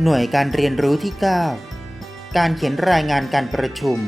หน่วยการเรียนรู้ที่ 9 การเขียนรายงานการประชุม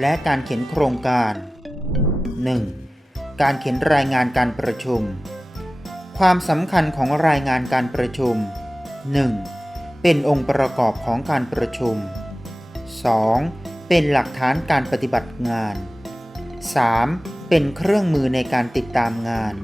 และการเขียนโครงการ 1. การเขียนรายงานการประชุม ความสำคัญของรายงานการประชุม 1. เป็นองค์ประกอบของการประชุม 2. เป็นหลักฐานการปฏิบัติงาน 3. เป็นเครื่องมือในการติดตามงาน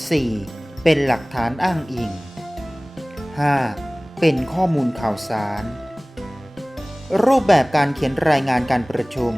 4. เป็นหลักฐานอ้างอิง 5. เป็นข้อมูลข่าวสาร รูปแบบการเขียนรายงานการประชุม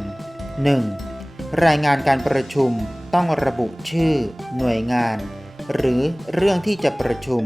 1. รายงานการประชุมต้องระบุชื่อ หน่วยงาน หรือเรื่องที่จะประชุม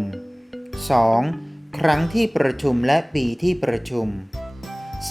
2. ครั้งที่ประชุมและปีที่ประชุม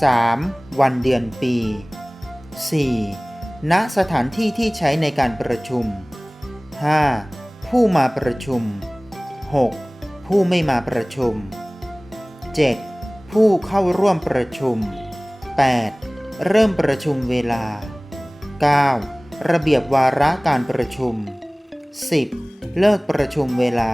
3. วันเดือนปี 4. ณสถานที่ที่ใช้ในการประชุม 5. ผู้มาประชุม 6. ผู้ไม่มาประชุม 7. ผู้เข้าร่วมประชุม 8. เริ่มประชุมเวลา 9. ระเบียบวาระการประชุม 10. เลิกประชุมเวลา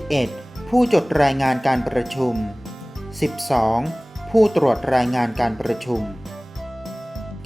11. ผู้จดรายงานการประชุม 12. ผู้ตรวจรายงานการประชุม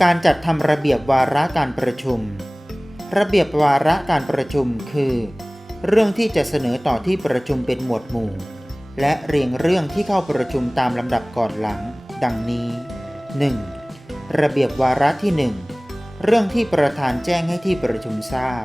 การจัดทำระเบียบวาระการประชุม ระเบียบวาระการประชุมคือ เรื่องที่จะเสนอต่อที่ประชุมเป็นหมวดหมู่ และเรียงเรื่องที่เข้าประชุมตามลำดับก่อนหลัง ดังนี้ 1. ระเบียบวาระที่ 1 เรื่องที่ประธานแจ้งให้ที่ประชุมทราบ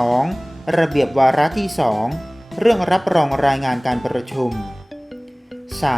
2. ระเบียบวาระที่ 2 เรื่องรับรองรายงานการประชุม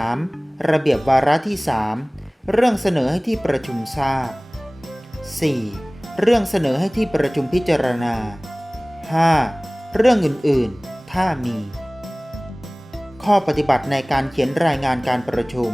3. ระเบียบวาระที่ 3 เรื่องเสนอให้ที่ประชุมทราบ 4. เรื่องเสนอให้ที่ประชุมพิจารณา 5. เรื่องอื่น ๆ ถ้ามี ข้อปฏิบัติในการเขียนรายงานการประชุม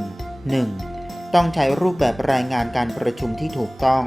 1. ต้องใช้รูปแบบรายงานการประชุมที่ถูกต้อง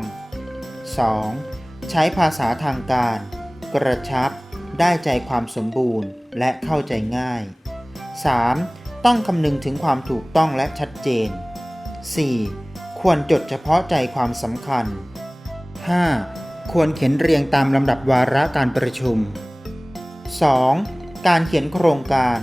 2. ใช้ภาษาทางการ กระชับ ได้ใจความสมบูรณ์และเข้าใจง่าย 3. ต้องคำนึงถึงความถูกต้องและชัดเจน 4. ควรจดเฉพาะใจความสำคัญ 5. ควรเขียนเรียงตามลำดับวาระการประชุม 2. การเขียนโครงการ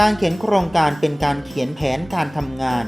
การเขียนโครงการเป็นการเขียนแผนการทำงาน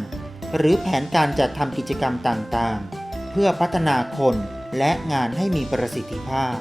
หรือแผนการจัดทำกิจกรรมต่างๆ เพื่อพัฒนาคนและงานให้มีประสิทธิภาพ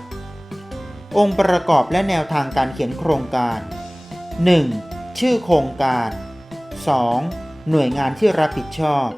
องค์ประกอบและแนวทางการเขียนโครงการ 1. ชื่อโครงการ 2. หน่วยงานที่รับผิดชอบ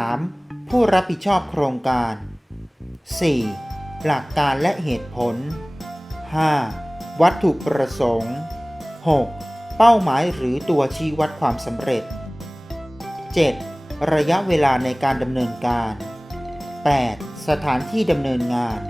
3. ผู้รับผิดชอบโครงการ 4. หลักการและเหตุผล 5. วัตถุประสงค์ 6. เป้าหมายหรือตัวชี้วัดความสำเร็จ 7. ระยะเวลาในการดำเนินการ 8. สถานที่ดำเนินงาน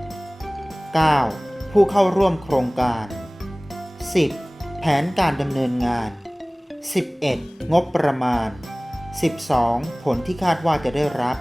9. ผู้เข้าร่วมโครงการ 10. แผนการดำเนินงาน 11. งบประมาณ 12. ผลที่คาดว่าจะได้รับ